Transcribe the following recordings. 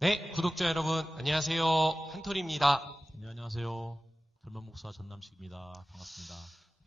네, 구독자 여러분, 안녕하세요. 한톨입니다. 네, 안녕하세요. 젊은 목사 전남식입니다. 반갑습니다.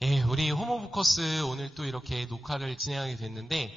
예, 우리 호모부커스 오늘 또 이렇게 녹화를 진행하게 됐는데,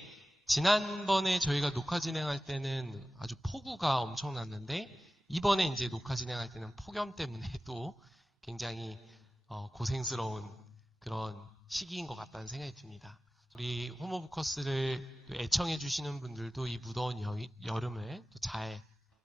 지난번에 저희가 녹화 진행할 때는 아주 폭우가 엄청났는데, 이번에 이제 녹화 진행할 때는 폭염 때문에 또 굉장히 어, 고생스러운 그런 시기인 것 같다는 생각이 듭니다. 우리 호모부커스를 애청해 주시는 분들도 이 무더운 여, 여름을 잘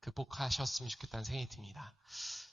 극복하셨으면 좋겠다는 생각이 듭니다.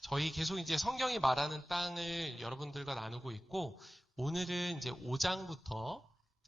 저희 계속 이제 성경이 말하는 땅을 여러분들과 나누고 있고, 오늘은 이제 5장부터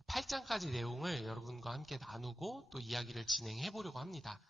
8장까지 내용을 여러분과 함께 나누고 또 이야기를 진행해 보려고 합니다.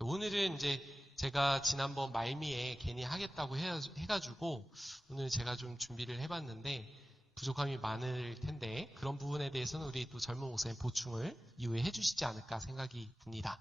오늘은 이제 제가 지난번 말미에 괜히 하겠다고 해가지고 오늘 제가 좀 준비를 해봤는데 부족함이 많을 텐데 그런 부분에 대해서는 우리 또 젊은 목사님 보충을 이후에 해주시지 않을까 생각이 듭니다.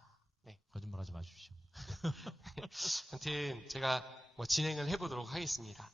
네. 거짓말 하지 마십시오. 아무튼 제가 뭐 진행을 해보도록 하겠습니다.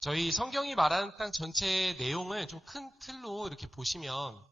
저희 성경이 말하는 땅 전체 내용을 좀 큰 틀로 이렇게 보시면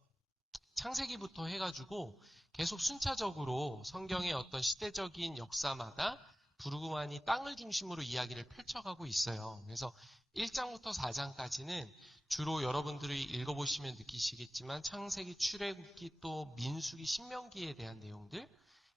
창세기부터 해가지고 계속 순차적으로 성경의 어떤 시대적인 역사마다 부르그만이 땅을 중심으로 이야기를 펼쳐가고 있어요. 그래서 1장부터 4장까지는 주로 여러분들이 읽어보시면 느끼시겠지만 창세기, 출애굽기 또 민수기, 신명기에 대한 내용들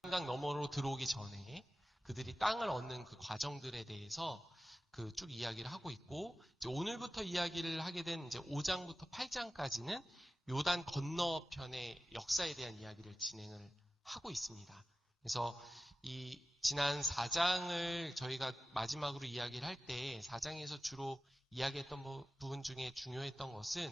한강 너머로 들어오기 전에 그들이 땅을 얻는 그 과정들에 대해서 그 쭉 이야기를 하고 있고 오늘부터 이야기를 하게 된 이제 5장부터 8장까지는 요단 건너편의 역사에 대한 이야기를 진행을 하고 있습니다. 그래서 이 지난 4장을 저희가 마지막으로 이야기를 할 때 4장에서 주로 이야기했던 부분 중에 중요했던 것은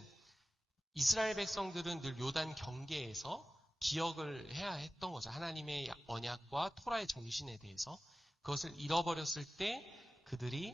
이스라엘 백성들은 늘 요단 경계에서 기억을 해야 했던 거죠. 하나님의 언약과 토라의 정신에 대해서 그것을 잃어버렸을 때 그들이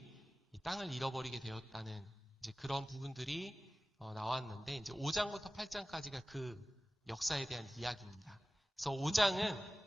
이 땅을 잃어버리게 되었다는 이제 그런 부분들이 어, 나왔는데 이제 5장부터 8장까지가 그 역사에 대한 이야기입니다. 그래서 5장은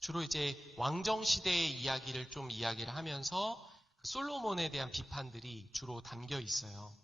주로 이제 왕정 시대의 이야기를 좀 이야기를 하면서 그 솔로몬에 대한 비판들이 주로 담겨 있어요.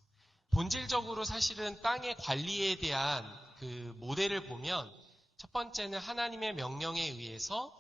본질적으로 사실은 땅의 관리에 대한 그 모델을 보면 첫 번째는 하나님의 명령에 의해서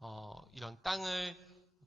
어, 이런 땅을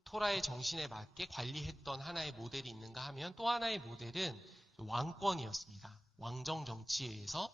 토라의 정신에 맞게 관리했던 하나의 모델이 있는가 하면 또 하나의 모델은 왕권이었습니다. 왕정 정치에 의해서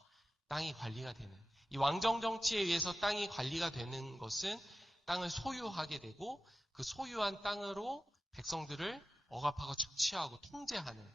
땅이 관리가 되는. 이 왕정 정치에 의해서 땅이 관리가 되는 것은 땅을 소유하게 되고 그 소유한 땅으로 백성들을 억압하고 착취하고 통제하는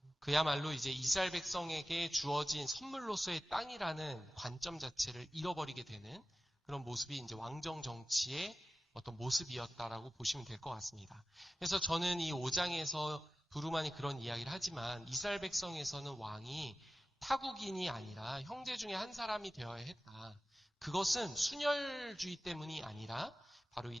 그야말로 이제 이스라엘 백성에게 주어진 선물로서의 땅이라는 관점 자체를 잃어버리게 되는 그런 모습이 이제 왕정 정치의 어떤 모습이었다라고 보시면 될 것 같습니다. 그래서 저는 이 5장에서 부르만이 그런 이야기를 하지만 이스라엘 백성에서는 왕이 타국인이 아니라 형제 중에 한 사람이 되어야 했다. 그것은 순혈주의 때문이 아니라 바로 이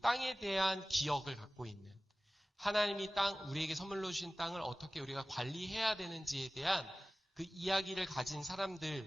땅에 대한 기억을 갖고 있는 하나님이 땅, 우리에게 선물로 주신 땅을 어떻게 우리가 관리해야 되는지에 대한 그 이야기를 가진 사람들이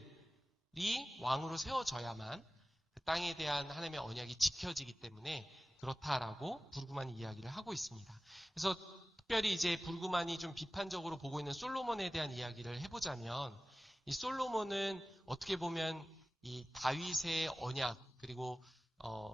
왕으로 세워져야만 그 땅에 대한 하나님의 언약이 지켜지기 때문에 그렇다라고 부르구만이 이야기를 하고 있습니다. 그래서 특별히 이제 불구만이 좀 비판적으로 보고 있는 솔로몬에 대한 이야기를 해보자면 이 솔로몬은 어떻게 보면 이 다윗의 언약 그리고 어,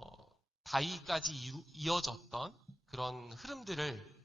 다윗까지 이어졌던 그런 흐름들을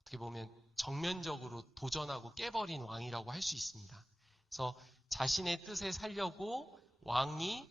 어떻게 보면 정면적으로 도전하고 깨버린 왕이라고 할 수 있습니다. 그래서 자신의 뜻에 살려고 왕이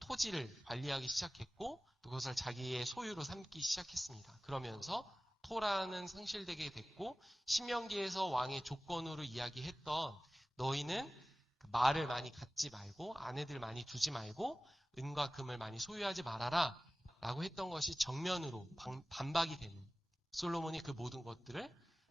토지를 관리하기 시작했고 그것을 자기의 소유로 삼기 시작했습니다. 그러면서 토라는 상실되게 됐고 신명기에서 왕의 조건으로 이야기했던 너희는 그 말을 많이 갖지 말고 아내들 많이 두지 말고 은과 금을 많이 소유하지 말아라 라고 했던 것이 정면으로 반박이 되는 솔로몬이 그 모든 것들을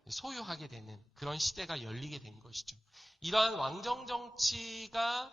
소유하게 되는 그런 시대가 열리게 된 것이죠. 이러한 왕정 정치가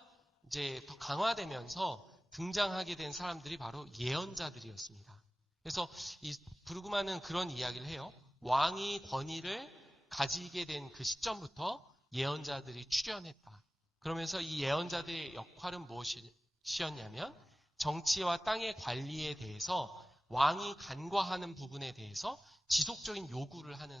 이제 더 강화되면서 등장하게 된 사람들이 바로 예언자들이었습니다. 그래서 이 브루그만은 그런 이야기를 해요. 왕이 권위를 가지게 된 그 시점부터 예언자들이 출현했다. 그러면서 이 예언자들의 역할은 무엇이었냐면 정치와 땅의 관리에 대해서 왕이 간과하는 부분에 대해서 지속적인 요구를 하는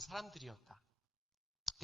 사람들이었다.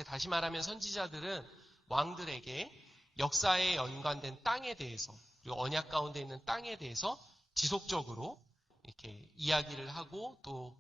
다시 말하면 선지자들은 왕들에게 역사에 연관된 땅에 대해서 그리고 언약 가운데 있는 땅에 대해서 지속적으로 이렇게 이야기를 하고 또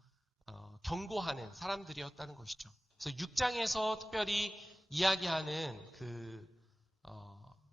어, 경고하는 사람들이었다는 것이죠. 그래서 6장에서 특별히 이야기하는 그 어,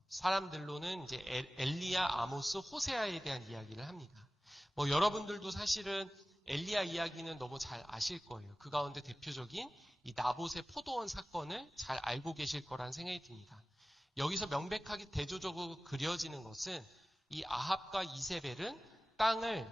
사람들로는 이제 엘- 엘리야, 아모스, 호세아에 대한 이야기를 합니다. 뭐 여러분들도 사실은 엘리야 이야기는 너무 잘 아실 거예요. 그 가운데 대표적인 이 나봇의 포도원 사건을 잘 알고 계실 거란 생각이 듭니다. 여기서 명백하게 대조적으로 그려지는 것은 이 아합과 이세벨은 땅을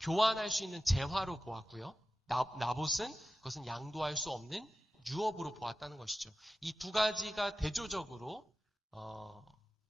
교환할 수 있는 재화로 보았고요. 나, 나봇은 그것은 양도할 수 없는 유업으로 보았다는 것이죠. 이 두 가지가 대조적으로 어,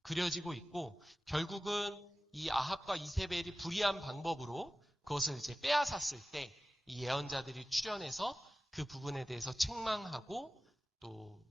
그려지고 있고 결국은 이 아합과 이세벨이 불의한 방법으로 그것을 이제 빼앗았을 때 이 예언자들이 출현해서 그 부분에 대해서 책망하고 또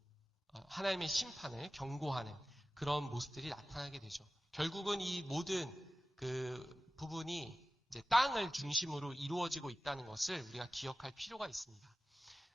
어, 하나님의 심판을 경고하는 그런 모습들이 나타나게 되죠. 결국은 이 모든 그 부분이 이제 땅을 중심으로 이루어지고 있다는 것을 우리가 기억할 필요가 있습니다.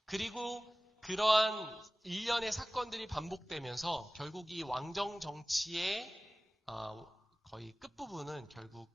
그리고 그러한 일련의 사건들이 반복되면서 결국 이 왕정 정치의 어, 거의 끝부분은 결국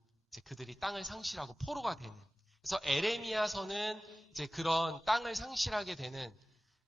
그들이 땅을 상실하고 포로가 되는. 그래서 에레미야서는 이제 그런 땅을 상실하게 되는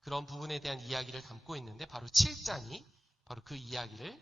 그런 부분에 대한 이야기를 담고 있는데 바로 7장이 바로 그 이야기를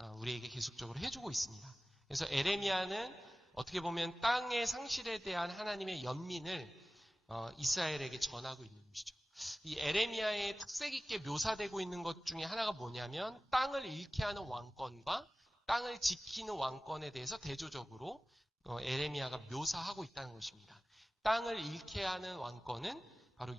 어, 우리에게 계속적으로 해주고 있습니다. 그래서 에레미야는 어떻게 보면 땅의 상실에 대한 하나님의 연민을 어, 이스라엘에게 전하고 있는 것이죠. 이 에레미야의 특색 있게 묘사되고 있는 것 중에 하나가 뭐냐면 땅을 잃게 하는 왕권과 땅을 지키는 왕권에 대해서 대조적으로 어, 에레미야가 묘사하고 있다는 것입니다. 땅을 잃게 하는 왕권은 바로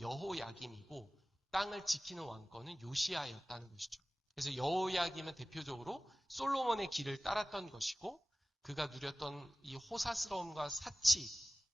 여호야김이고 땅을 지키는 왕권은 요시아였다는 것이죠. 그래서 여호야김은 대표적으로 솔로몬의 길을 따랐던 것이고 그가 누렸던 이 호사스러움과 사치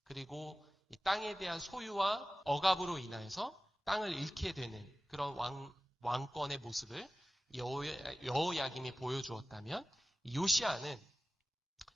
그리고 이 땅에 대한 소유와 억압으로 인하여서 땅을 잃게 되는 그런 왕, 왕권의 모습을 여호야, 여호야김이 보여주었다면 요시아는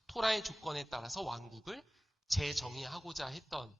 토라의 조건에 따라서 왕국을 재정의하고자 했던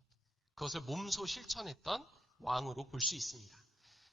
그것을 몸소 실천했던 왕으로 볼 수 있습니다.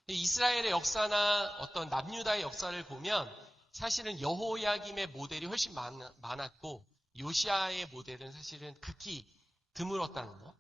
이스라엘의 역사나 어떤 남유다의 역사를 보면 사실은 여호야김의 모델이 훨씬 많, 많았고 요시아의 모델은 사실은 극히 드물었다는 것.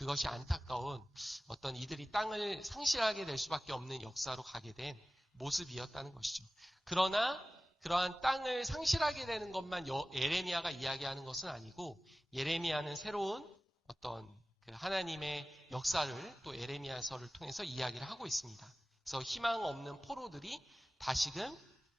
그것이 안타까운 어떤 이들이 땅을 상실하게 될 수밖에 없는 역사로 가게 된 모습이었다는 것이죠. 그러나 그러한 땅을 상실하게 되는 것만 여- 예레미야가 이야기하는 것은 아니고 예레미야는 새로운 어떤 그 하나님의 역사를 또 예레미야서를 통해서 이야기를 하고 있습니다. 그래서 희망 없는 포로들이 다시금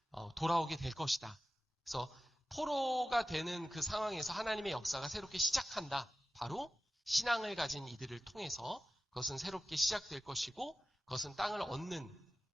어, 돌아오게 될 것이다. 그래서 포로가 되는 그 상황에서 하나님의 역사가 새롭게 시작한다. 바로 신앙을 가진 이들을 통해서 그것은 새롭게 시작될 것이고 그것은 땅을 얻는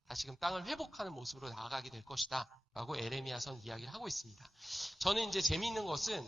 다시금 땅을 회복하는 모습으로 나아가게 될 것이다. 라고 에레미야선 이야기를 하고 있습니다. 저는 이제 재미있는 것은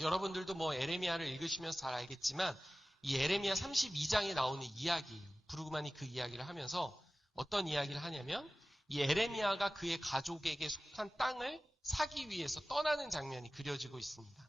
여러분들도 뭐 에레미야를 읽으시면서 잘 알겠지만 이 에레미야 32장에 나오는 이야기예요. 부르그만이 그 이야기를 하면서 어떤 이야기를 하냐면 이 에레미야가 그의 가족에게 속한 땅을 사기 위해서 떠나는 장면이 그려지고 있습니다.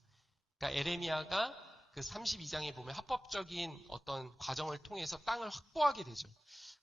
그러니까 에레미야가 그 32장에 보면 합법적인 어떤 과정을 통해서 땅을 확보하게 되죠.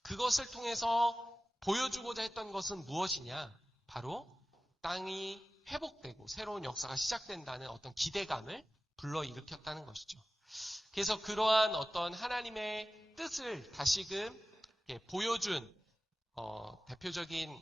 그것을 통해서 보여주고자 했던 것은 무엇이냐? 바로 땅이 회복되고 새로운 역사가 시작된다는 어떤 기대감을 불러일으켰다는 것이죠. 그래서 그러한 어떤 하나님의 뜻을 다시금 보여준 어, 대표적인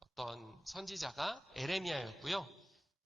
어떤 선지자가 에레미야였고요.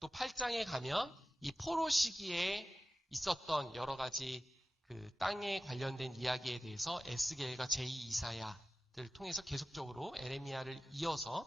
또 8장에 가면 이 포로 시기에 있었던 여러 가지 그 땅에 관련된 이야기에 대해서 에스겔과 제2 이사야를 통해서 계속적으로 에레미야를 이어서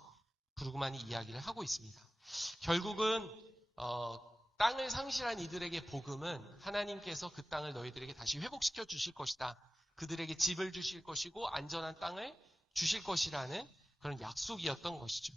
부르그만이 이야기를 하고 있습니다. 결국은 어, 땅을 상실한 이들에게 복음은 하나님께서 그 땅을 너희들에게 다시 회복시켜 주실 것이다. 그들에게 집을 주실 것이고 안전한 땅을 주실 것이라는 그런 약속이었던 것이죠.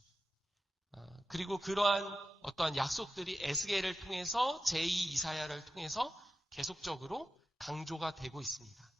어, 그리고 그러한 어떠한 약속들이 에스겔을 통해서 제2 이사야를 통해서 계속적으로 강조가 되고 있습니다.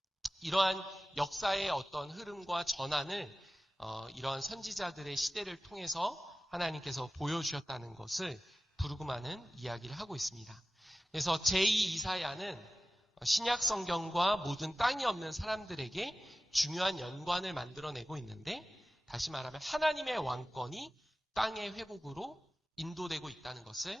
이러한 역사의 어떤 흐름과 전환을 어, 이러한 선지자들의 시대를 통해서 하나님께서 보여주셨다는 것을 부르그마는 이야기를 하고 있습니다. 그래서 제2 이사야는 신약 성경과 모든 땅이 없는 사람들에게 중요한 연관을 만들어내고 있는데 다시 말하면 하나님의 왕권이 땅의 회복으로 인도되고 있다는 것을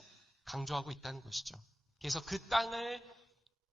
강조하고 있다는 것이죠. 그래서 그 땅을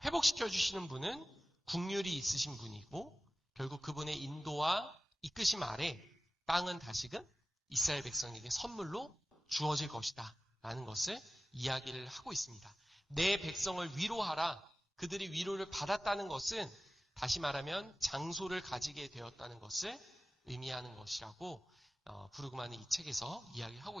회복시켜 주시는 분은 국률이 있으신 분이고 결국 그분의 인도와 이끄심 아래 땅은 다시금 이스라엘 백성에게 선물로 주어질 것이다. 라는 것을 이야기를 하고 있습니다. 내 백성을 위로하라. 그들이 위로를 받았다는 것은 다시 말하면 장소를 가지게 되었다는 것을 의미하는 것이라고 어, 부르그만은 이 책에서 이야기하고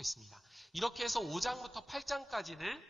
있습니다. 이렇게 해서 5장부터 8장까지는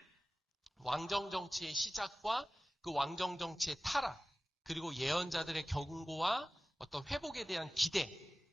왕정 정치의 시작과 그 왕정 정치의 타락 그리고 예언자들의 경고와 어떤 회복에 대한 기대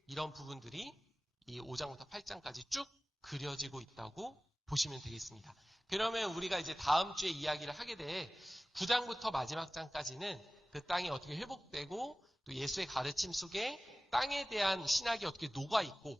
이런 부분들이 이 5장부터 8장까지 쭉 그려지고 있다고 보시면 되겠습니다. 그러면 우리가 이제 다음 주에 이야기를 하게 돼 9장부터 마지막 장까지는 그 땅이 어떻게 회복되고 또 예수의 가르침 속에 땅에 대한 신학이 어떻게 녹아 있고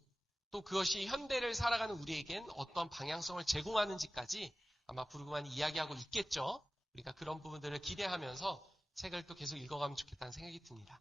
또 그것이 현대를 살아가는 우리에겐 어떤 방향성을 제공하는지까지 아마 부르그만이 이야기하고 있겠죠. 그러니까 그런 부분들을 기대하면서 책을 또 계속 읽어가면 좋겠다는 생각이 듭니다.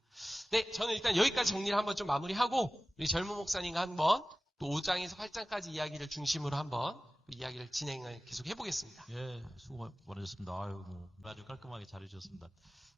네, 저는 일단 여기까지 정리를 한번 좀 마무리하고 우리 젊은 목사님과 한번 또 5장에서 8장까지 이야기를 중심으로 한번 이야기를 진행을 계속 해보겠습니다. 예, 수고 많으셨습니다. 아유, 뭐, 아주 깔끔하게 잘해주셨습니다.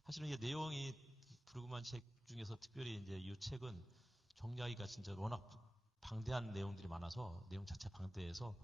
사실은 이게 내용이 부르그만 책 중에서 특별히 이제 이 책은 정리하기가 진짜 워낙 방대한 내용들이 많아서 내용 자체 방대해서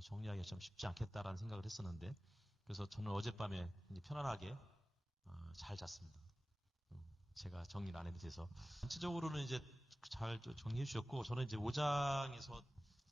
정리하기가 좀 쉽지 않겠다라는 생각을 했었는데 그래서 저는 어젯밤에 편안하게 어, 잘 잤습니다. 음, 제가 정리를 안 해도 돼서 전체적으로는 이제 잘 정리해 주셨고 저는 이제 5장에서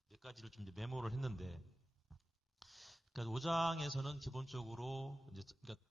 몇 가지를 좀 메모를 했는데 그러니까 5장에서는 기본적으로 이제 그러니까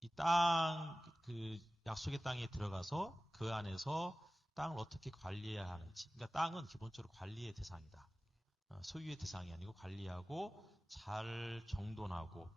이 땅, 그 약속의 땅에 들어가서 그 안에서 땅을 어떻게 관리해야 하는지. 그러니까 땅은 기본적으로 관리의 대상이다. 어, 소유의 대상이 아니고 관리하고 잘 정돈하고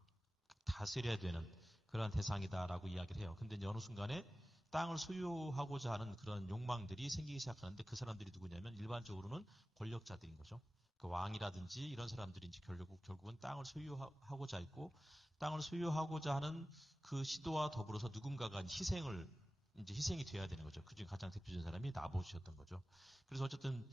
다스려야 되는 그런 대상이다라고 이야기를 해요. 근데 어느 순간에 땅을 소유하고자 하는 그런 욕망들이 생기기 시작하는데 그 사람들이 누구냐면 일반적으로는 권력자들인 거죠. 그 왕이라든지 이런 사람들이 이제 결국, 결국은 땅을 소유하고자 있고 땅을 소유하고자 하는 그 시도와 더불어서 누군가가 희생을 이제 희생이 돼야 되는 거죠. 그 중에 가장 대표적인 사람이 나보시였던 거죠. 그래서 어쨌든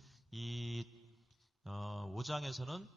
이 어, 5장에서는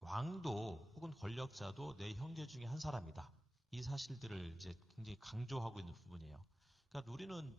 왕도 혹은 권력자도 내 형제 중에 한 사람이다. 이 사실들을 이제 굉장히 강조하고 있는 부분이에요. 그러니까 우리는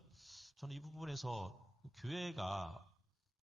저는 이 부분에서 교회가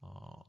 어,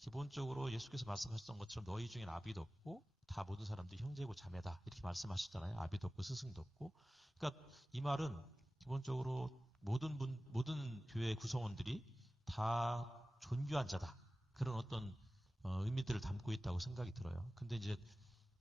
기본적으로 예수께서 말씀하셨던 것처럼 너희 중엔 아비도 없고 다 모든 사람들이 형제고 자매다 이렇게 말씀하셨잖아요. 아비도 없고 스승도 없고. 그러니까 이 말은 기본적으로 모든 분 모든 교회 구성원들이 다 존귀한 자다 그런 어떤 어, 의미들을 담고 있다고 생각이 들어요. 근데 이제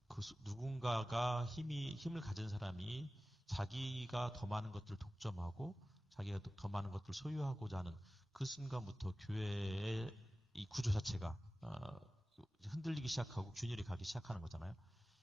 그 누군가가 힘이 힘을 가진 사람이 자기가 더 많은 것들을 독점하고 자기가 더 많은 것들을 소유하고자 하는 그 순간부터 교회의 이 구조 자체가 어, 흔들리기 시작하고 균열이 가기 시작하는 거잖아요.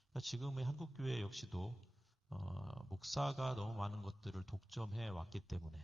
그러니까 지금의 한국 교회 역시도 어, 목사가 너무 많은 것들을 독점해 왔기 때문에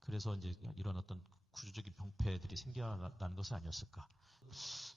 그래서 이제 이런 어떤 구조적인 병폐들이 생겨나는 것은 아니었을까.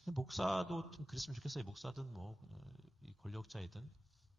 목사도 좀 그랬으면 좋겠어요. 목사든 뭐 어, 권력자이든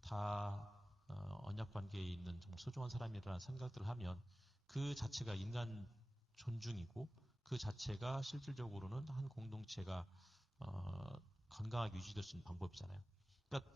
다 어, 언약 관계에 있는 정말 소중한 사람이라는 생각들을 하면 그 자체가 인간 존중이고 그 자체가 실질적으로는 한 공동체가 어, 건강하게 유지될 수 있는 방법이잖아요. 그러니까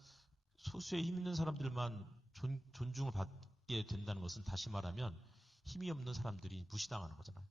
소수의 힘 있는 사람들만 존, 존중을 받게 된다는 것은 다시 말하면 힘이 없는 사람들이 무시당하는 거잖아요.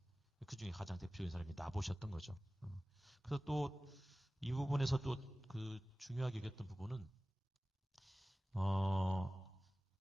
그 중에 가장 대표적인 사람이 나보셨던 거죠. 어. 그래서 또 이 부분에서 또 그 중요하게 여겼던 부분은 어,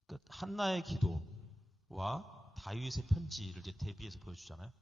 그 한나의 기도와 다윗의 편지를 이제 대비해서 보여주잖아요.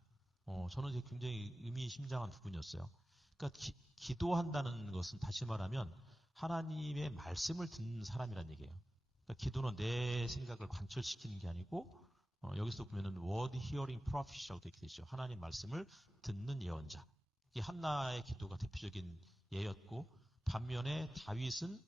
어, 저는 굉장히 의미심장한 부분이었어요. 그러니까 기, 도한다는 것은 다시 말하면 하나님의 말씀을 듣는 사람이란 얘기예요. 그러니까 기도는 내 생각을 관철시키는 게 아니고 어, 여기서 보면은 word hearing prophet이라고 되어 있죠. 하나님 말씀을 듣는 예언자. 이 한나의 기도가 대표적인 예였고 반면에 다윗은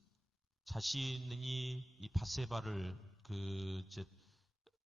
자신이 이 바세바를 그 이제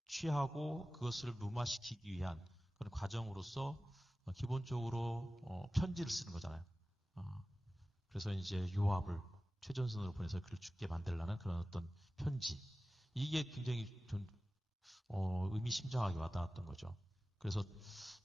취하고 그것을 무마시키기 위한 그런 과정으로서 어, 기본적으로 어, 편지를 쓰는 거잖아요. 어, 그래서 이제 요압을 최전선으로 보내서 그를 죽게 만들라는 그런 어떤 편지. 이게 굉장히 좀 어, 의미심장하게 와닿았던 거죠. 그래서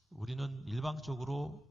우리는 일방적으로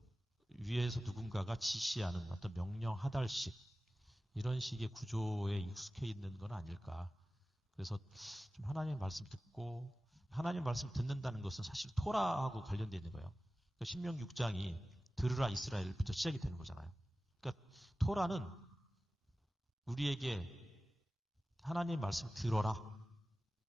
위에서 누군가가 지시하는 어떤 명령 하달식 이런 식의 구조에 익숙해 있는 건 아닐까. 그래서 좀 하나님의 말씀 듣고 하나님 말씀 듣는다는 것은 사실 토라하고 관련되어 있는 거예요. 그러니까 신명 6장이 들으라 이스라엘부터 시작이 되는 거잖아요. 그러니까 토라는 우리에게 하나님 말씀 들어라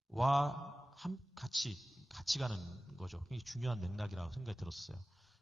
와 함, 같이 같이 가는 거죠. 굉장히 중요한 맥락이라고 생각이 들었어요.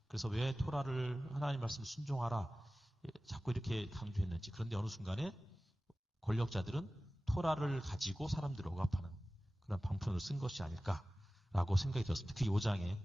그래서 왜 토라를 하나님 말씀 순종하라 예, 자꾸 이렇게 강조했는지 그런데 어느 순간에 권력자들은 토라를 가지고 사람들을 억압하는 그런 방편을 쓴 것이 아닐까라고 생각이 들었습니다. 그게 5장의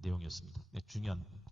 내용이었습니다. 네, 중요한 어,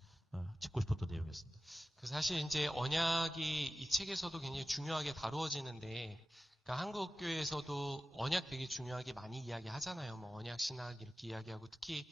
짚고 싶었던 내용이었습니다. 그 사실 이제 언약이 이 책에서도 굉장히 중요하게 다루어지는데, 그러니까 한국 교회에서도 언약 되게 중요하게 많이 이야기하잖아요. 뭐 언약 신학 이렇게 이야기하고 특히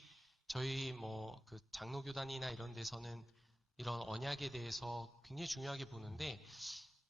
저희 뭐 그 장로 교단이나 이런 데서는 이런 언약에 대해서 굉장히 중요하게 보는데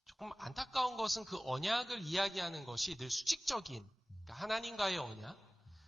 조금 안타까운 것은 그 언약을 이야기하는 것이 늘 수직적인 그러니까 하나님과의 언약,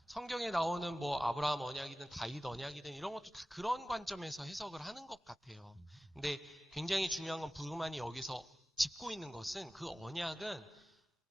성경에 나오는 뭐 아브라함 언약이든 다윗 언약이든 이런 것도 다 그런 관점에서 해석을 하는 것 같아요. 근데 굉장히 중요한 건 부르만이 여기서 짚고 있는 것은 그 언약은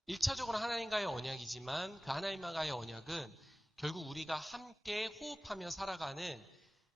1차적으로 하나님과의 언약이지만 그 하나님과의 언약은 결국 우리가 함께 호흡하며 살아가는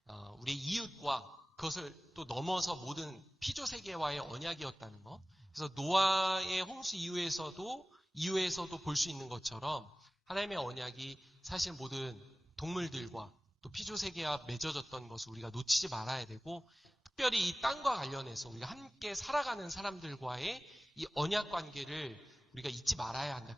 어, 우리 이웃과 그것을 또 넘어서 모든 피조 세계와의 언약이었다는 거. 그래서 노아의 홍수 이후에서도 이후에서도 볼 수 있는 것처럼 하나님의 언약이 사실 모든 동물들과 또 피조 세계와 맺어졌던 것을 우리가 놓치지 말아야 되고 특별히 이 땅과 관련해서 우리가 함께 살아가는 사람들과의 이 언약 관계를 우리가 잊지 말아야 한다.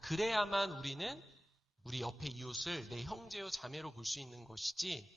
그래야만 우리는 우리 옆에 이웃을 내 형제요 자매로 볼 수 있는 것이지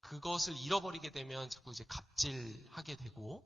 그것을 잃어버리게 되면 자꾸 이제 갑질하게 되고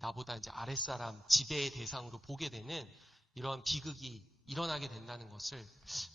나보다 이제 아랫사람 지배의 대상으로 보게 되는 이런 비극이 일어나게 된다는 것을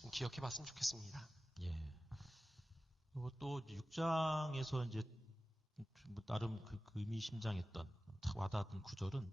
좀 기억해 봤으면 좋겠습니다. 예. 그리고 또 6장에서 이제 뭐 나름 그, 그 의미심장했던 탁 와닿았던 구절은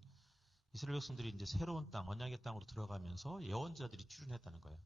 이스라엘 백성들이 이제 새로운 땅, 언약의 땅으로 들어가면서 예언자들이 출현했다는 거예요.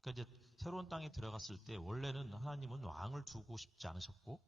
그러니까 이제 새로운 땅에 들어갔을 때 원래는 하나님은 왕을 두고 싶지 않으셨고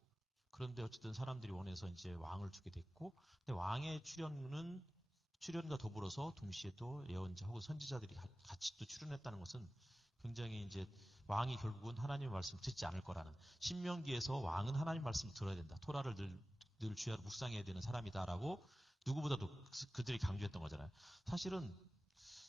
그런데 어쨌든 사람들이 원해서 이제 왕을 두게 됐고 근데 왕의 출현은 출현과 더불어서 동시에 또 예언자 혹은 선지자들이 같이 또 출현했다는 것은 굉장히 이제 왕이 결국은 하나님의 말씀을 듣지 않을 거라는 신명기에서 왕은 하나님 말씀을 들어야 된다. 토라를 늘, 늘 주야로 묵상해야 되는 사람이다라고 누구보다도 그들이 강조했던 거잖아요. 사실은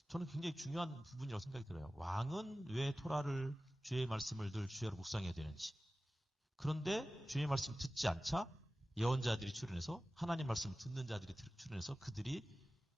저는 굉장히 중요한 부분이라고 생각이 들어요. 왕은 왜 토라를 주의 말씀을 늘 주야로 묵상해야 되는지. 그런데 주의 말씀을 듣지 않자 예언자들이 출연해서 하나님 말씀을 듣는 자들이 출연해서 그들이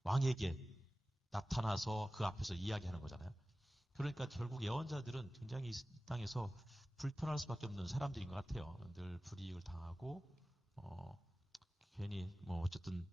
왕에게 나타나서 그 앞에서 이야기하는 거잖아요. 그러니까 결국 예언자들은 굉장히 이 땅에서 불편할 수밖에 없는 사람들인 것 같아요. 늘 불이익을 당하고 어, 괜히 뭐 어쨌든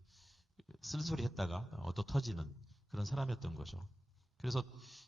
쓸소리 했다가 얻어 터지는 그런 사람이었던 거죠. 그래서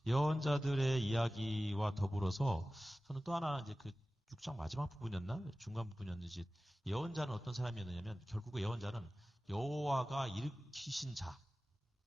예언자들의 이야기와 더불어서 저는 또 하나 이제 그 6장 마지막 부분이었나 중간 부분이었는지 예언자는 어떤 사람이었느냐면 결국 예언자는 여호와가 일으키신 자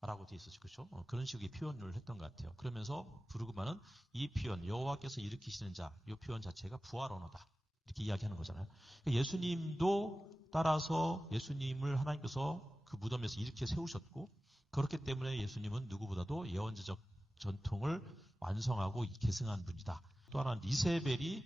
라고 되어 있었죠, 그렇죠? 어, 그런 식의 표현을 했던 것 같아요. 그러면서 부르그마는 이 표현 여호와께서 일으키시는 자, 이 표현 자체가 부활 언어다 이렇게 이야기하는 거잖아요. 그러니까 예수님도 따라서 예수님을 하나님께서 그 무덤에서 이렇게 세우셨고 그렇기 때문에 예수님은 누구보다도 예언자적 전통을 완성하고 계승한 분이다. 또 하나는 이세벨이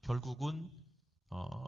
결국은 어,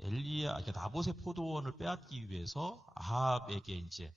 엘리야, 그러니까 나봇의 포도원을 빼앗기 위해서 아합에게 이제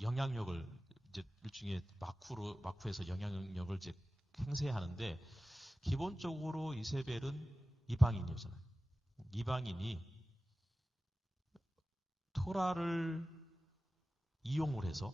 영향력을 이제 일종의 마쿠로 마쿠에서 영향력을 이제 행세하는데 기본적으로 이세벨은 이방인이었잖아요. 이방인이 토라를 이용을 해서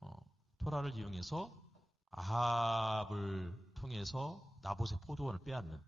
어, 토라를 이용해서 아합을 통해서 나봇의 포도원을 빼앗는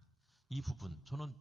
이 부분 저는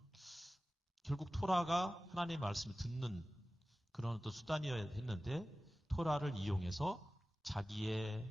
결국 토라가 하나님의 말씀을 듣는 그런 어떤 수단이어야 했는데 토라를 이용해서 자기의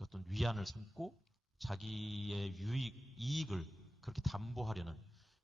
어떤 위안을 삼고 자기의 유익, 이익을 그렇게 담보하려는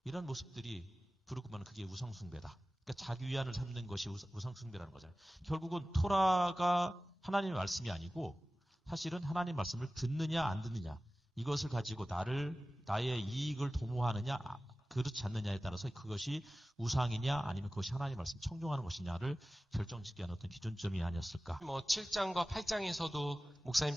이런 모습들이 부르고만 그게 우상숭배다. 그러니까 자기 위안을 삼는 것이 우상숭배라는 거잖아요. 결국은 토라가 하나님의 말씀이 아니고 사실은 하나님 말씀을 듣느냐 안 듣느냐 이것을 가지고 나를 나의 이익을 도모하느냐 그렇지 않느냐에 따라서 그것이 우상이냐 아니면 그것이 하나님 말씀 청종하는 것이냐를 결정짓게 하는 어떤 기준점이 아니었을까. 뭐 7장과 8장에서도 목사님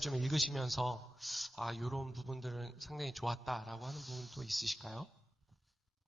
좀 읽으시면서 아 이런 부분들은 상당히 좋았다라고 하는 부분도 있으실까요?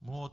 뭐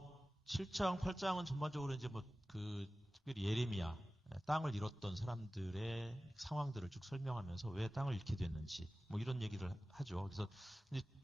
7장, 8장은 전반적으로 이제 뭐 그 특별히 예레미야 땅을 잃었던 사람들의 상황들을 쭉 설명하면서 왜 땅을 잃게 됐는지 뭐 이런 얘기를 하죠. 그래서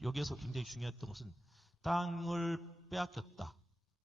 여기에서 굉장히 중요했던 것은 땅을 빼앗겼다.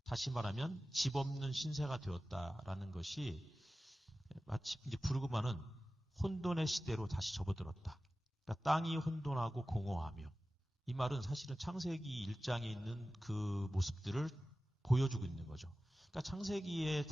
다시 말하면 집 없는 신세가 되었다라는 것이 마치 이제 부르그만은 혼돈의 시대로 다시 접어들었다. 그러니까 땅이 혼돈하고 공허하며 이 말은 사실은 창세기 1장에 있는 그 모습들을 보여주고 있는 거죠. 그러니까 창세기의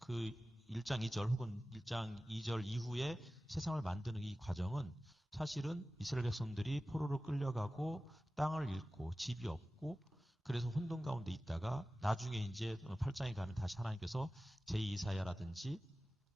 그 1장 2절 혹은 1장 2절 이후에 세상을 만드는 이 과정은 사실은 이스라엘 백성들이 포로로 끌려가고 땅을 잃고 집이 없고 그래서 혼돈 가운데 있다가 나중에 이제 8장에 가면 다시 하나님께서 제2이사야라든지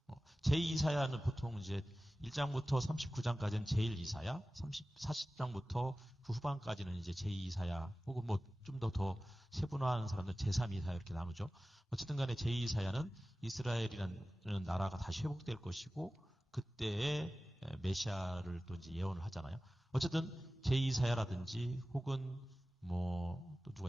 어, 제2이사야는 보통 이제 1장부터 39장까지는 제1이사야, 30, 40장부터 그 후반까지는 이제 제2이사야 혹은 뭐좀더더 세분화하는 사람들 제3이사야 이렇게 나누죠. 어쨌든 간에 제2이사야는 이스라엘이라는 나라가 다시 회복될 것이고 그때의 메시아를 또 이제 예언을 하잖아요. 어쨌든 제2사야라든지 혹은 뭐 또 누가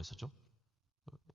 있었죠?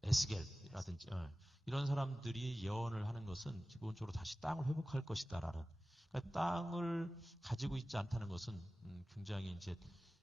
에스겔이라든지 어, 이런 사람들이 예언을 하는 것은 기본적으로 다시 땅을 회복할 것이다라는 그러니까 땅을 가지고 있지 않다는 것은 음, 굉장히 이제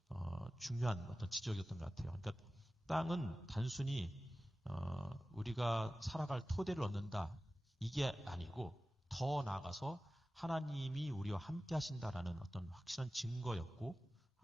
어, 중요한 어떤 지적이었던 것 같아요. 그러니까 땅은 단순히 어, 우리가 살아갈 토대를 얻는다 이게 아니고 더 나아가서 하나님이 우리와 함께 하신다라는 어떤 확실한 증거였고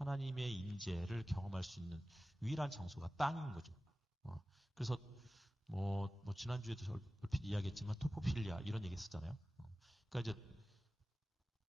하나님의 임재를 경험할 수 있는 유일한 장소가 땅인 거죠. 어, 그래서 뭐, 뭐 지난주에도 얼핏 이야기했지만 토포필리아 이런 얘기 했었잖아요. 어, 그러니까 이제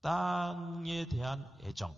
땅에 대한 애정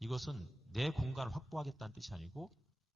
이것은 내 공간을 확보하겠다는 뜻이 아니고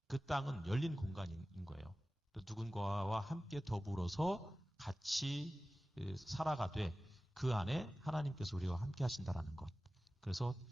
그 땅은 열린 공간인 거예요. 누군가와 함께 더불어서 같이 그 살아가되 그 안에 하나님께서 우리와 함께 하신다라는 것. 그래서 어,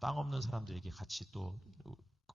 땅 없는 사람들에게 같이 또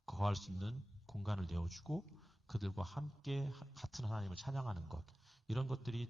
거할 수 있는 공간을 내어주고 그들과 함께 같은 하나님을 찬양하는 것. 이런 것들이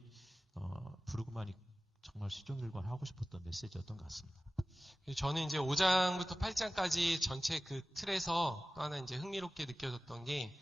어, 부르그만이 정말 시종일관 하고 싶었던 메시지였던 것 같습니다. 저는 이제 5장부터 8장까지 전체 그 틀에서 또 하나 이제 흥미롭게 느껴졌던 게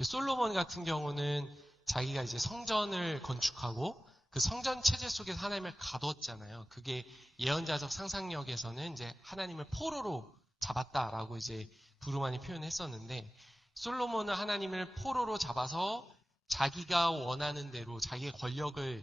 솔로몬 같은 경우는 자기가 이제 성전을 건축하고 그 성전 체제 속에서 하나님을 가뒀잖아요. 그게 예언자적 상상력에서는 이제 하나님을 포로로 잡았다라고 이제 부르만이 표현했었는데 솔로몬은 하나님을 포로로 잡아서 자기가 원하는 대로 자기의 권력을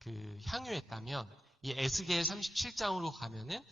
그 향유했다면 이 에스겔 37장으로 가면은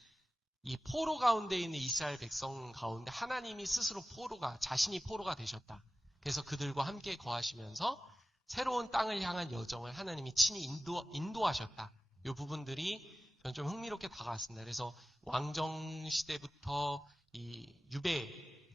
이 포로 가운데 있는 이스라엘 백성 가운데 하나님이 스스로 포로가 자신이 포로가 되셨다. 그래서 그들과 함께 거하시면서 새로운 땅을 향한 여정을 하나님이 친히 인도, 인도하셨다. 이 부분들이 저는 좀 흥미롭게 다가왔습니다. 그래서 왕정 시대부터 이 유배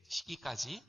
시기까지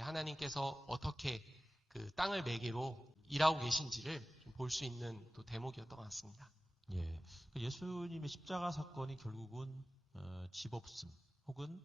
하나님께서 어떻게 그 땅을 매개로 일하고 계신지를 볼 수 있는 또 대목이었던 것 같습니다. 예. 예수님의 십자가 사건이 결국은 어, 집 없음 혹은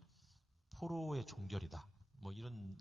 포로의 종결이다. 뭐 이런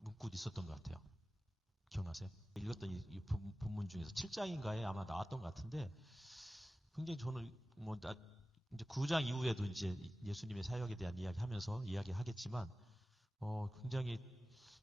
문구도 있었던 것 같아요. 기억나세요? 읽었던 이, 이 본문 중에서 7장인가에 아마 나왔던 것 같은데 굉장히 저는 뭐 나, 이제 9장 이후에도 이제 예수님의 사역에 대한 이야기 하면서 이야기 하겠지만 어, 굉장히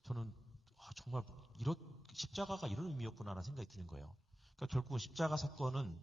저는 아, 정말 이런 십자가가 이런 의미였구나라는 생각이 드는 거예요. 그러니까 결국은 십자가 사건은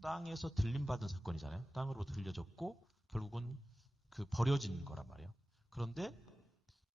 땅에서 들림받은 사건이잖아요. 땅으로 들려졌고 결국은 그 버려진 거란 말이에요. 그런데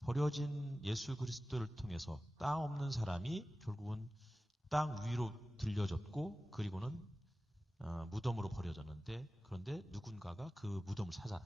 버려진 예수 그리스도를 통해서 땅 없는 사람이 결국은 땅 위로 들려졌고 그리고는 어, 무덤으로 버려졌는데 그런데 누군가가 그 무덤을 찾아라.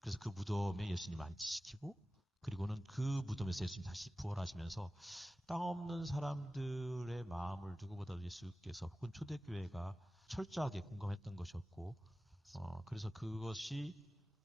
그래서 그 무덤에 예수님 안치시키고 그리고는 그 무덤에서 예수님 다시 부활하시면서 땅 없는 사람들의 마음을 누구보다도 예수께서 혹은 초대교회가 철저하게 공감했던 것이었고 어, 그래서 그것이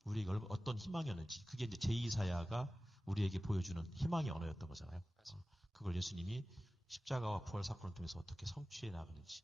우리가 어떤 희망이었는지 그게 이제 제2사야가 우리에게 보여주는 희망의 언어였던 거잖아요. 어, 그걸 예수님이 십자가와 부활 사건을 통해서 어떻게 성취해 나가는지.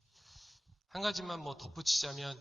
한 가지만 뭐 덧붙이자면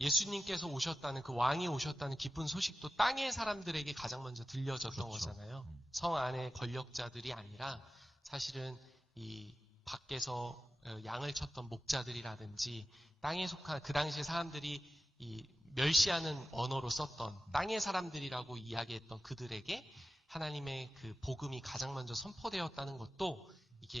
예수님께서 오셨다는 그 왕이 오셨다는 기쁜 소식도 땅의 사람들에게 가장 먼저 들려졌던 그렇죠. 거잖아요. 음. 성 안의 권력자들이 아니라 사실은 이 밖에서 어, 양을 쳤던 목자들이라든지 땅에 속한 그 당시에 사람들이 이 멸시하는 언어로 썼던 땅의 사람들이라고 이야기했던 그들에게 하나님의 그 복음이 가장 먼저 선포되었다는 것도 이게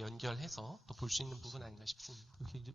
연결해서 또 볼 수 있는 부분 아닌가 싶습니다. 그렇게 이제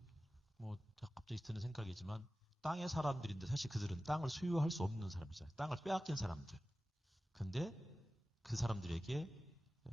갑자기 드는 생각이지만 땅의 사람들인데 사실 그들은 땅을 소유할 수 없는 사람이잖아요. 땅을 빼앗긴 사람들. 근데 그 사람들에게 에,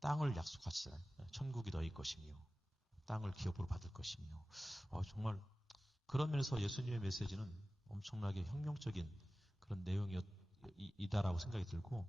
땅을 약속하시잖아요. 천국이 너희 것이며 땅을 기업으로 받을 것이며 어, 정말 그런 면에서 예수님의 메시지는 엄청나게 혁명적인 그런 내용이다라고 생각이 들고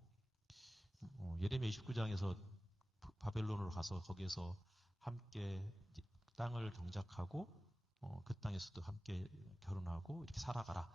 어, 예레미야 29장에서 바벨론으로 가서 거기에서 함께 땅을 경작하고 어, 그 땅에서도 함께 결혼하고 이렇게 살아가라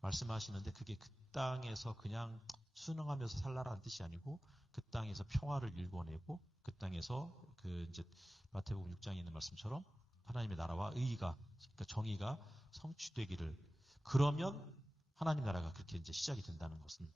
말씀하시는데 그게 그 땅에서 그냥 순응하면서 살라라는 뜻이 아니고 그 땅에서 평화를 일궈내고 그 땅에서 그 이제 마태복음 6장에 있는 말씀처럼 하나님의 나라와 의가 그러니까 정의가 성취되기를. 그러면 하나님 나라가 그렇게 이제 시작이 된다는 것은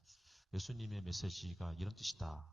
예수님의 메시지가 이런 뜻이다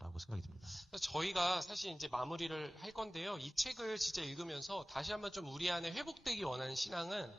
라고 생각이 듭니다. 저희가 사실 이제 마무리를 할 건데요. 이 책을 진짜 읽으면서 다시 한번 좀 우리 안에 회복되기 원하는 신앙은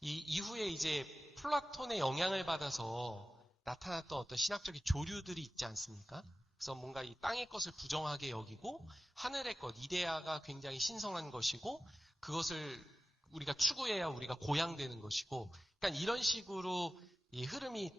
이 이후에 이제 플라톤의 영향을 받아서 나타났던 어떤 신학적인 조류들이 있지 않습니까? 그래서 뭔가 이 땅의 것을 부정하게 여기고 하늘의 것, 이데아가 굉장히 신성한 것이고 그것을 우리가 추구해야 우리가 고양되는 것이고 그러니까 이런 식으로 이 흐름이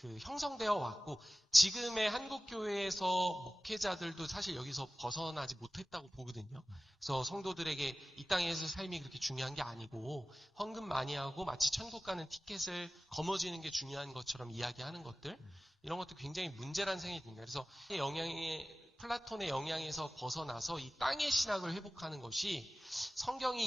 그 형성되어 왔고 지금의 한국 교회에서 목회자들도 사실 여기서 벗어나지 못했다고 보거든요. 그래서 성도들에게 이 땅에서 삶이 그렇게 중요한 게 아니고 헌금 많이 하고 마치 천국 가는 티켓을 거머쥐는 게 중요한 것처럼 이야기하는 것들 이런 것도 굉장히 문제라는 생각이 듭니다. 그래서 이 영향에 플라톤의 영향에서 벗어나서 이 땅의 신학을 회복하는 것이 성경이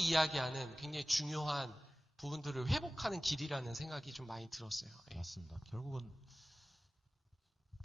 이야기하는 굉장히 중요한 부분들을 회복하는 길이라는 생각이 좀 많이 들었어요. 예. 맞습니다. 결국은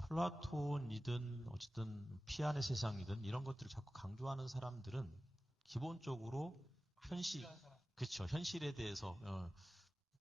플라톤이든 어쨌든 피안의 세상이든 이런 것들을 자꾸 강조하는 사람들은 기본적으로 현실, 그렇죠. 현실에 대해서 어,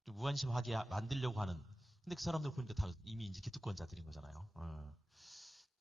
좀 무관심하게 만들려고 하는. 근데 그 사람들 보니까 다 이미 이제 기득권자들인 거잖아요. 어.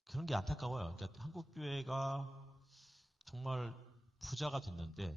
그런 게 안타까워요. 그러니까 한국 교회가 정말 부자가 됐는데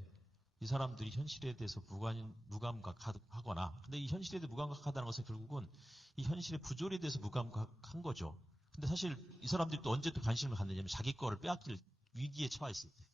이 사람들이 현실에 대해서 무관, 무감각하거나, 근데 이 현실에 대해 무감각하다는 것은 결국은 이 현실의 부조리에 대해서 무감각한 거죠. 근데 사실 이 사람들이 또 언제 또 관심을 갖느냐면 자기 거를 빼앗길 위기에 처해 있을 때.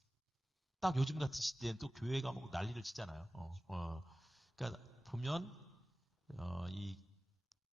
딱 요즘 같은 시대엔 또 교회가 뭐 난리를 치잖아요. 어, 어. 그러니까 보면, 어, 이,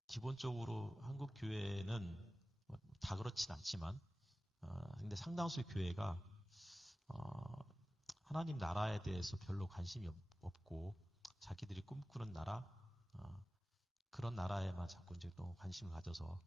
기본적으로 한국 교회는 다 그렇진 않지만, 어, 근데 상당수의 교회가, 어, 하나님 나라에 대해서 별로 관심이 없고 자기들이 꿈꾸는 나라 어, 그런 나라에만 자꾸 이제 또 관심을 가져서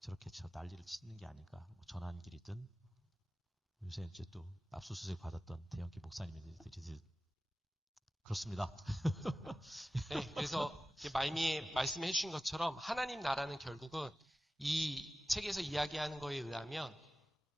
저렇게 저 난리를 치는 게 아닌가 뭐 전환길이든 요새 이제 또 압수수색 받았던 대형기 목사님들이 그렇습니다. 네, 그래서 말미에 말씀해 주신 것처럼 하나님 나라는 결국은 이 책에서 이야기하는 거에 의하면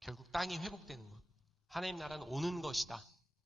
결국 땅이 회복되는 것. 하나님 나라는 오는 것이다.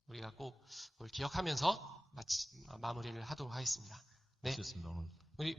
우리가 꼭 그걸 기억하면서 마치, 마무리를 하도록 하겠습니다. 네. 좋습니다. 오늘. 우리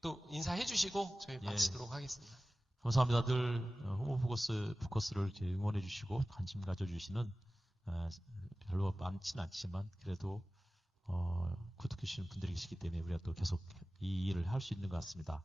또 인사해 주시고 저희 예. 마치도록 하겠습니다. 감사합니다. 늘 어, 호모 포커스, 포커스를 응원해 주시고 관심 가져 주시는 어, 별로 많지는 않지만 그래도 어, 구독해 주시는 분들이 계시기 때문에 우리가 또 계속 이 일을 할 수 있는 것 같습니다.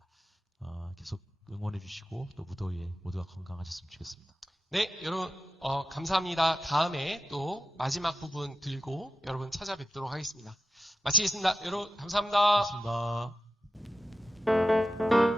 어, 계속 응원해 주시고 또 무더위에 모두가 건강하셨으면 좋겠습니다. 네, 여러분 어, 감사합니다. 다음에 또 마지막 부분 들고 여러분 찾아뵙도록 하겠습니다. 마치겠습니다. 여러분 감사합니다. 고맙습니다.